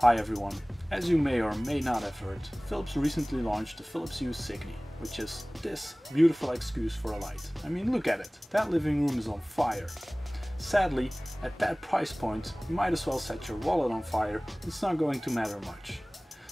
Hi everyone. As you may or may not have heard, Philips recently launched the Philips Hue Signe, which is this beautiful excuse for a light. I mean, look at it. That living room is on fire. Sadly, at that price point, you might as well set your wallet on fire. It's not going to matter much.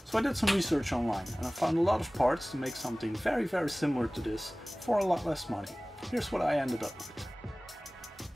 So I did some research online and I found a lot of parts to make something very very similar to this for a lot less money. Here's what I ended up with.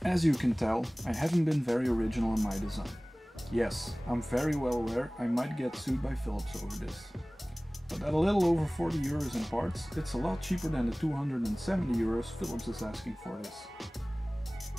As you can tell, I haven't been very original in my design. Yes, I'm very well aware I might get sued by Philips over this. But at a little over 40 euros in parts, it's a lot cheaper than the 270 euros Philips is asking for this.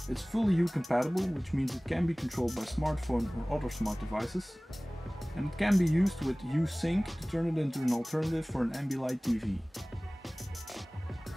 It's fully Hue compatible, which means it can be controlled by smartphone or other smart devices, and it can be used with Hue Sync to turn it into an alternative for an Ambilight TV.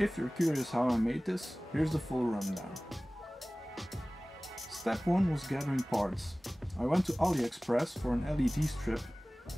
If you're curious how I made this, here's the full rundown. Step 1 was gathering parts, I went to AliExpress for an LED strip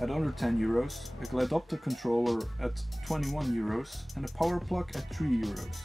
at under 10 euros, a Gledopto controller at 21 euros and a power plug at 3 euros.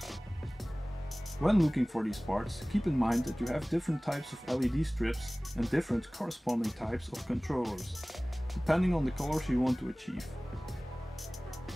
When looking for these parts, keep in mind that you have different types of LED strips and different corresponding types of controllers, depending on the colors you want to achieve.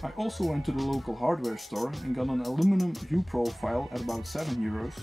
I also went to the local hardware store and got an aluminum Hue profile at about 7 euros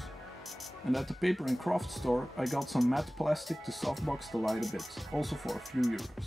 and at the paper and craft store I got some matte plastic to softbox the light a bit, also for a few euros.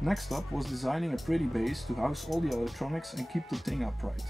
Next up was designing a pretty base to house all the electronics and keep the thing upright.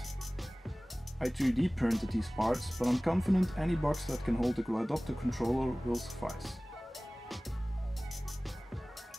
I 3D printed these parts, but I'm confident any box that can hold the Gledopto controller will suffice.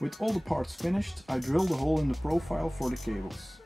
With all the parts finished, I drilled a hole in the profile for the cables.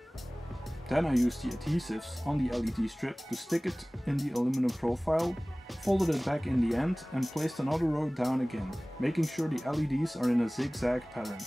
Then I used the adhesives on the LED strip to stick it in the aluminum profile, folded it back in the end and placed another row down again, making sure the LEDs are in a zigzag pattern.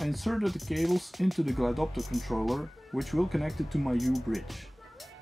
I inserted the cables into the Gledopto controller, which will connect it to my Hue bridge.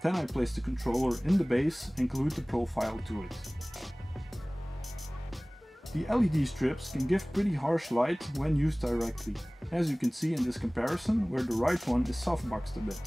Then I placed the controller in the base and glued the profile to it. The LED strips can give pretty harsh light when used directly, as you can see in this comparison where the right one is softboxed a bit.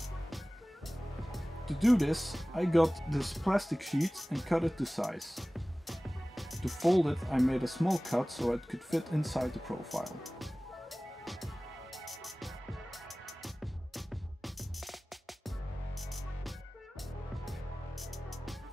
To do this, I got this plastic sheet and cut it to size. To fold it, I made a small cut so it could fit inside the profile.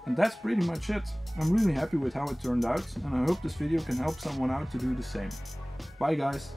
And that's pretty much it. I'm really happy with how it turned out and I hope this video can help someone out to do the same. Bye guys!